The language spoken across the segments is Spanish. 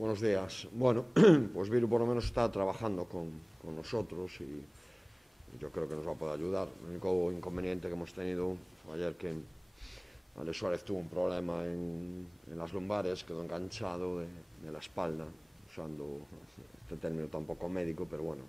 Buenos días. Bueno, pues Viru por lo menos está trabajando con, con nosotros y yo creo que nos va a poder ayudar. El único inconveniente que hemos tenido fue ayer que Ale Suárez tuvo un problema en, en las lumbares, quedó enganchado de, de, la espalda, usando este término tampoco médico, pero bueno,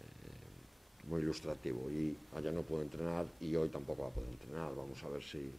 eh, muy ilustrativo. Y ayer no pudo entrenar y hoy tampoco va a poder entrenar. Vamos a ver si,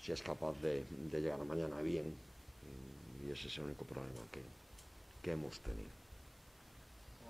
si es capaz de, de llegar a mañana bien. e ese é o único problema que, que hemos tenido.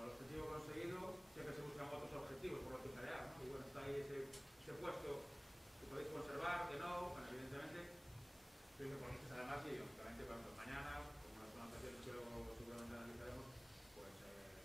O objetivo conseguido, sempre se buscan outros objetivos, por lo que tareas, ¿no? Y bueno, está aí ese, ese puesto que podéis conservar, que no, bueno, evidentemente, creo que ponéis además y, obviamente, cuando mañana, como las plantaciones que luego seguramente analizaremos, pues, eh,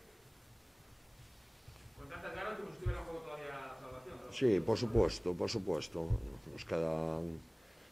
con tantas ganas como si estuviera en juego todavía la salvación. ¿no? Sí, por supuesto, por supuesto. Nos quedan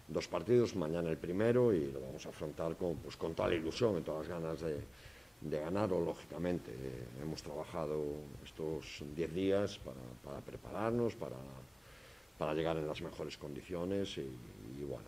dos partidos, mañana el primero y lo vamos a afrontar con, pues, con toda la ilusión y todas las ganas de, de ganarlo, lógicamente. Eh, hemos trabajado estos 10 días para, para prepararnos, para, para, llegar en las mejores condiciones y, y bueno,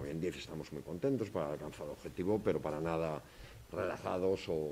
hoy en 10 estamos muy contentos para alcanzar el objetivo, pero para nada relajados o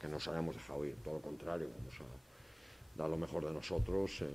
que nos hayamos dejado ir, todo lo contrario, vamos a dar lo mejor de nosotros. Eh,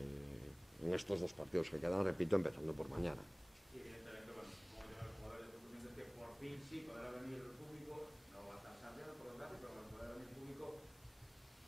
en estos dos partidos que quedan, repito, empezando por mañana. Y evidentemente, bueno, como llevan los jugadores de que por fin sí podrá venir el público, no va a estar Santiago, por desgracia, pero bueno, podrá venir el público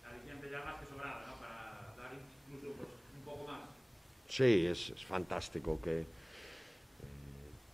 aliciente ya más que sobrada, ¿no? Para dar incluso pues, un poco más. Sí, es, es fantástico que, eh,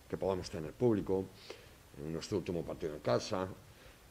que podamos tener público en nuestro último partido en casa,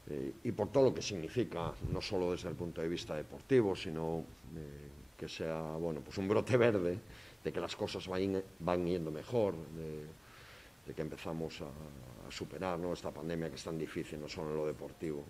eh, y por todo lo que significa, no solo desde el punto de vista deportivo, sino eh, que sea bueno, pues un brote verde, de que las cosas van, van yendo mejor, de, que empezamos a, superar ¿no? esta pandemia que es tan difícil, no solo en lo deportivo,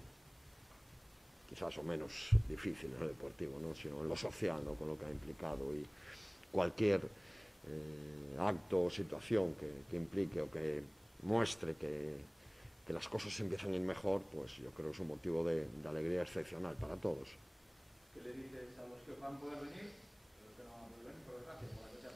quizás o menos difícil en lo deportivo, ¿no? sino en lo social, ¿no? con lo que ha implicado. Y cualquier eh, acto o situación que, que, implique o que muestre que, que, las cosas empiezan a ir mejor, pues yo creo que es un motivo de alegría excepcional para todos. ¿Qué le dices a los que van a poder venir? Que van a poder venir, que que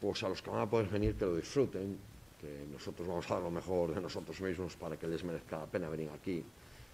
Pues a los que van a poder venir que lo disfruten, que nosotros vamos a dar lo mejor de nosotros mismos para que les merezca la pena venir aquí,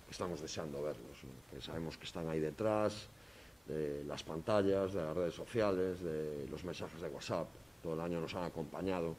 que estamos deseando verlos, que sabemos que están ahí detrás de las pantallas, de las redes sociales, de los mensajes de WhatsApp, todo el año nos han acompañado,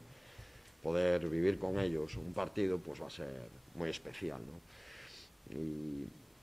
poder vivir con ellos un partido pues va a ser muy especial. ¿no?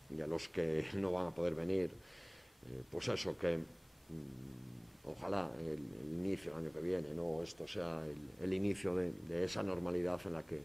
Y a los que no van a poder venir, eh, pues eso, que mmm, ojalá el, el, inicio del año que viene, no esto sea el, el inicio de, de, esa normalidad en la que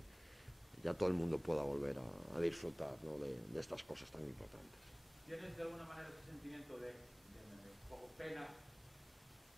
ya todo el mundo pueda volver a, a disfrutar ¿no? de, de, estas cosas tan importantes. ¿Tienes de alguna manera ese sentimiento de, de poco pena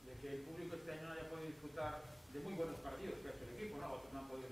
de que el público este año no haya podido disfrutar de muy buenos partidos que ha hecho el equipo, ¿no? otros no han podido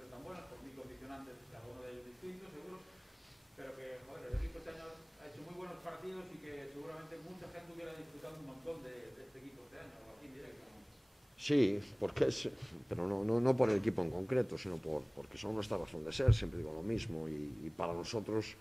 partidos y que seguramente mucha gente hubiera disfrutado un montón de, de este equipo este año, aquí directamente. Sí, porque es, pero no, no, no por el equipo en concreto, sino por, porque son nuestra razón de ser, siempre digo lo mismo, y, y para nosotros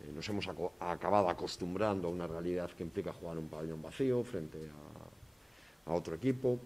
eh, nos hemos aco acabado acostumbrando a una realidad que implica jugar un pabellón vacío frente a, a otro equipo,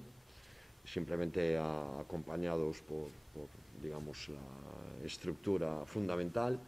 simplemente a, acompañados por, por, digamos, la estructura fundamental,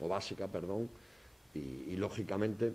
o básica, perdón, y, lógicamente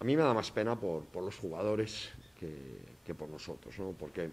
a mí me da más pena por, por los jugadores que, que, por nosotros, ¿no? porque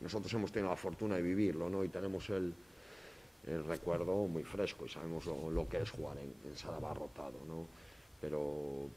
nosotros hemos tenido la fortuna de vivirlo ¿no? y tenemos el, el recuerdo muy fresco y sabemos lo, lo que es jugar en, en Sadaba rotado, ¿no? pero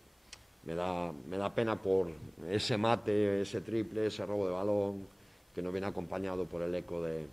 me da, me da pena por ese mate, ese triple, ese robo de balón, que no viene acompañado por el eco de, eh,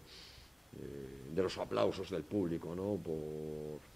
de los aplausos del público, ¿no? por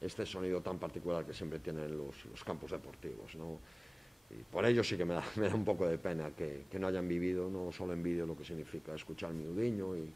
este sonido tan particular que siempre tienen los, los campos deportivos. ¿no? Y por ello sí que me da, me da un poco de pena que, que, no hayan vivido, no solo en vídeo, lo que significa escuchar mi udiño y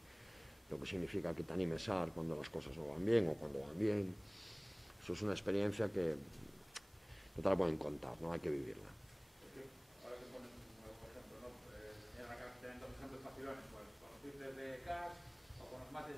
lo que significa que te animes a cuando las cosas no van bien o cuando van bien. Eso es una experiencia que no te la pueden contar, ¿no? hay que vivirla.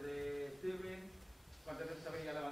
Eh, pues, Steven, ¿cuántas veces habría levantado?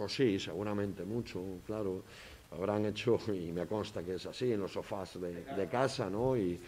Pues sí, seguramente mucho, claro. Habrán hecho, y me consta que es así, en los sofás de, casa, ¿no? Y,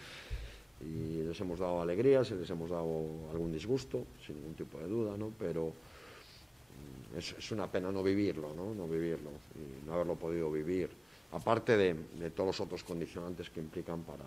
les hemos dado alegrías y les hemos dado algún disgusto, sin ningún tipo de duda, ¿no? Pero mm, es, una pena no vivirlo, ¿no? No vivirlo y no haberlo podido vivir, aparte de, de todos los otros condicionantes que implican para,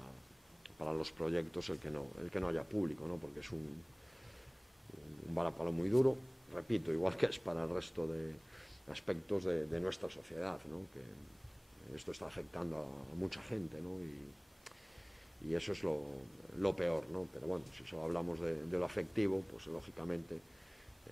para los proyectos el que no, el que no haya público, ¿no? Porque es un, un varapalo muy duro, repito, igual que es para el resto de aspectos de, de nuestra sociedad, ¿no? Que esto está afectando a, mucha gente, ¿no? Y, eso es lo, peor, ¿no? Pero bueno, si solo hablamos de, lo afectivo, pues lógicamente eh,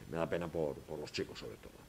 me da pena por, por los chicos sobre todo.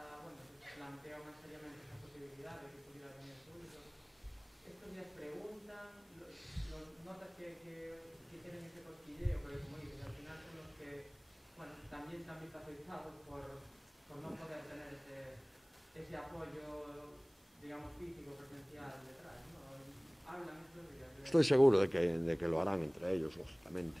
Estoy seguro de que, de que lo harán entre ellos, lógicamente.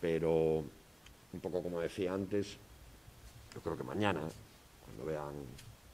Pero, un poco como decía antes, yo creo que mañana, cuando vean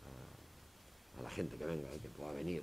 a, a la gente que venga y que pueda venir,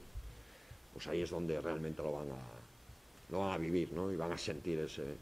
pues ahí es donde realmente lo van a, lo van a vivir, ¿no? Y van a sentir ese,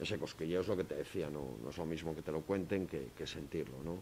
ese cosquilleo, es lo que te decía, no, no es lo mismo que te lo cuenten que, sentirlo, ¿no?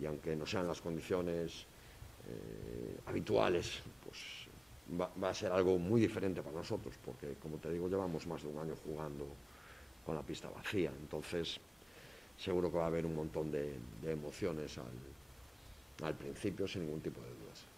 Y aunque no sean las condiciones eh, habituales, pues va, a ser algo muy diferente para nosotros, porque como te digo, llevamos más de un año jugando con la pista vacía, entonces seguro que va a haber un montón de, emociones al principio sin ningún tipo de dudas.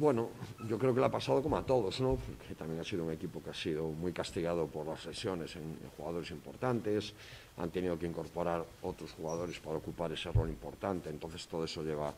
Bueno, yo creo que le ha pasado como a todos, ¿no? Que también ha sido un equipo que ha sido muy castigado por las lesiones en, jugadores importantes, han tenido que incorporar otros jugadores para ocupar ese rol importante, entonces todo eso lleva,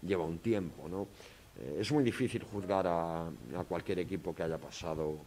lleva un tiempo, ¿no? Eh, es muy difícil juzgar a, cualquier equipo que haya pasado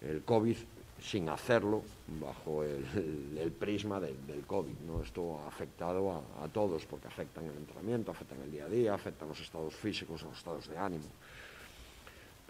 el COVID sin hacerlo bajo el, prisma de, del COVID, ¿no? Esto ha afectado a, todos porque afectan el entrenamiento, afectan el día a día, afectan los estados físicos, los estados de ánimo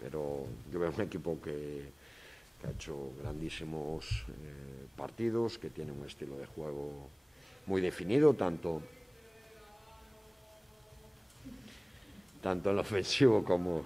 pero yo veo un equipo que, que ha hecho grandísimos eh, partidos, que tiene un estilo de juego muy definido, tanto, tanto en lo ofensivo como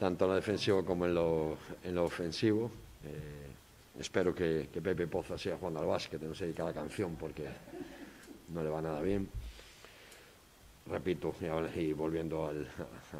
tanto en lo defensivo como en lo, en lo ofensivo. Eh, espero que, que, Pepe Poza siga jugando al básquet, no se dedica a la canción porque no le va nada bien repito, y volviendo al,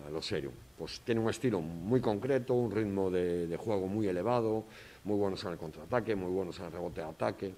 a lo serio, pues tiene un estilo muy concreto, un ritmo de, de, juego muy elevado, muy buenos en el contraataque, muy buenos en el rebote de ataque,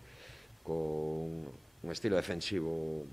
con un estilo defensivo,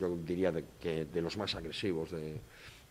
yo diría de, que de los más agresivos de,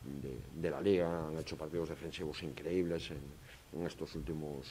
de, de, la liga, han hecho partidos defensivos increíbles en, estos últimos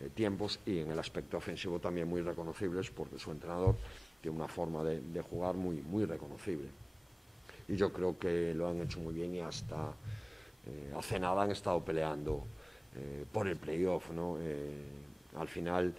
eh, tiempos y en el aspecto ofensivo también muy reconocibles porque su entrenador tiene una forma de, jugar muy, muy reconocible y yo creo que lo han hecho muy bien y hasta eh, hace nada han estado peleando eh, por el playoff, ¿no? Al final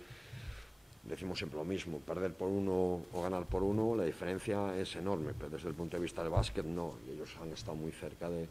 decimos siempre lo mismo, perder por uno o ganar por uno, la diferencia es enorme, pero desde el punto de vista del básquet no, y ellos han estado muy cerca de,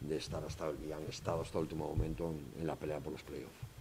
de estar hasta y han estado hasta el último momento en, en la pelea por los playoffs.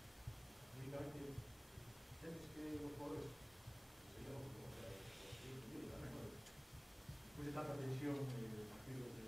tanta tensión eh,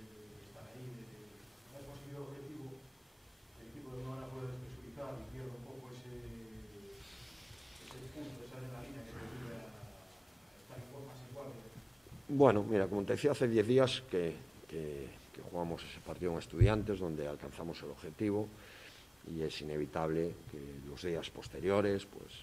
Bueno, mira, como te decía hace 10 días que, jugamos ese partido en Estudiantes, donde alcanzamos el objetivo, y es inevitable que los días posteriores, pues,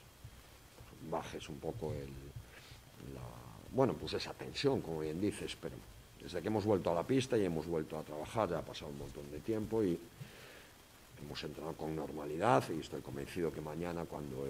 bajes un poco el, la, bueno, pues esa tensión, como bien dices, pero desde que hemos vuelto a la pista y hemos vuelto a trabajar, ya ha pasado un montón de tiempo y hemos entrado con normalidad y estoy convencido que mañana cuando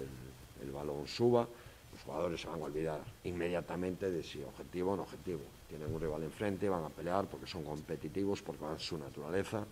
el balón suba, los jugadores se van a olvidar inmediatamente de si objetivo o no objetivo. Tienen un rival enfrente, van a pelear porque son competitivos, porque van su naturaleza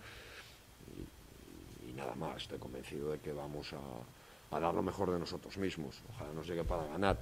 y, nada más. Estoy convencido de que vamos a, dar lo mejor de nosotros mismos. Ojalá nos llegue para ganar,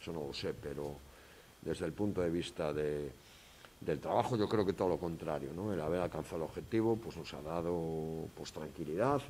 eso no lo sé, pero desde el punto de vista de, del trabajo, yo creo que todo lo contrario. El haber alcanzado el objetivo pues nos ha dado pues tranquilidad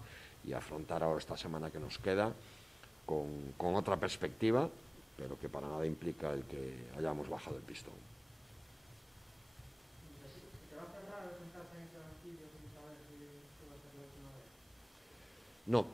y afrontar ahora esta semana que nos queda con otra perspectiva, pero que para nada implica el que hayamos bajado el pistón. No,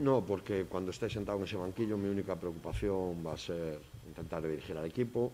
no, porque cuando esté sentado en ese banquillo mi única preocupación va a ser intentar dirigir al equipo,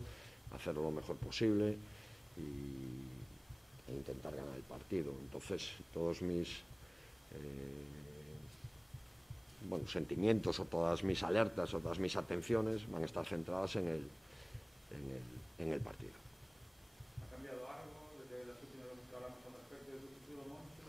hacerlo lo mejor posible y, e intentar ganar el partido. Entonces, todos mis eh, bueno, sentimientos o todas mis alertas o todas mis atenciones van a estar centradas en el, en el, en el partido. ¿Ha cambiado algo desde las últimas veces que hablamos con respecto de tu futuro, Moncho?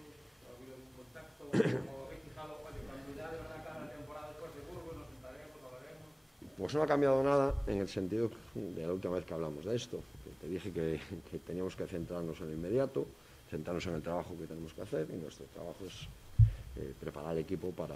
¿Ha habido algún contacto? Pues no ha cambiado nada en el sentido de la última vez que hablamos de esto. Te dije que, teníamos que centrarnos en lo inmediato, centrarnos en el trabajo que tenemos que hacer y nuestro trabajo es eh, preparar el equipo para,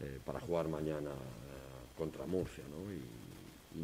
eh, para jugar mañana eh, contra Murcia. ¿no? Y,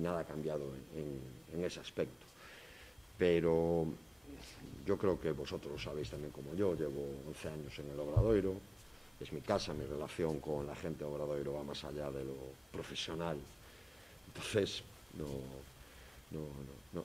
nada ha cambiado en, en, ese aspecto. Pero yo creo que vosotros sabéis también como yo, llevo 11 años en el Obradoiro, es mi casa, mi relación con la gente de Obradoiro va más allá de lo profesional entonces,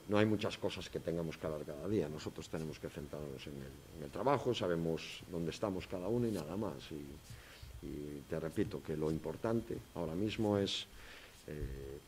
no, hay muchas cosas que tengamos que hablar cada día. Nosotros tenemos que centrarnos en el, trabajo, sabemos dónde estamos cada uno y nada más. Y, te repito que lo importante ahora mismo es eh,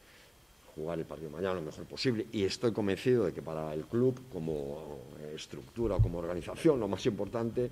jugar el partido mañana lo mejor posible. Y estoy convencido de que para el club, como estructura como organización, lo más importante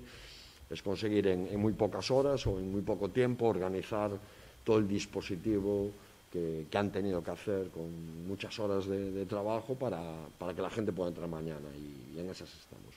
es conseguir en muy pocas horas o en muy poco tiempo organizar todo el dispositivo que, han tenido que hacer con muchas horas de, de trabajo para, para, que la gente pueda entrar mañana y, y en esas estamos.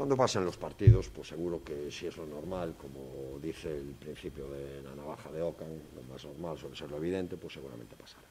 Cuando pasen los partidos, pues seguro que si es lo normal, como dice el principio de la navaja de Ocan, lo más normal suele ser lo evidente, pues seguramente pasará.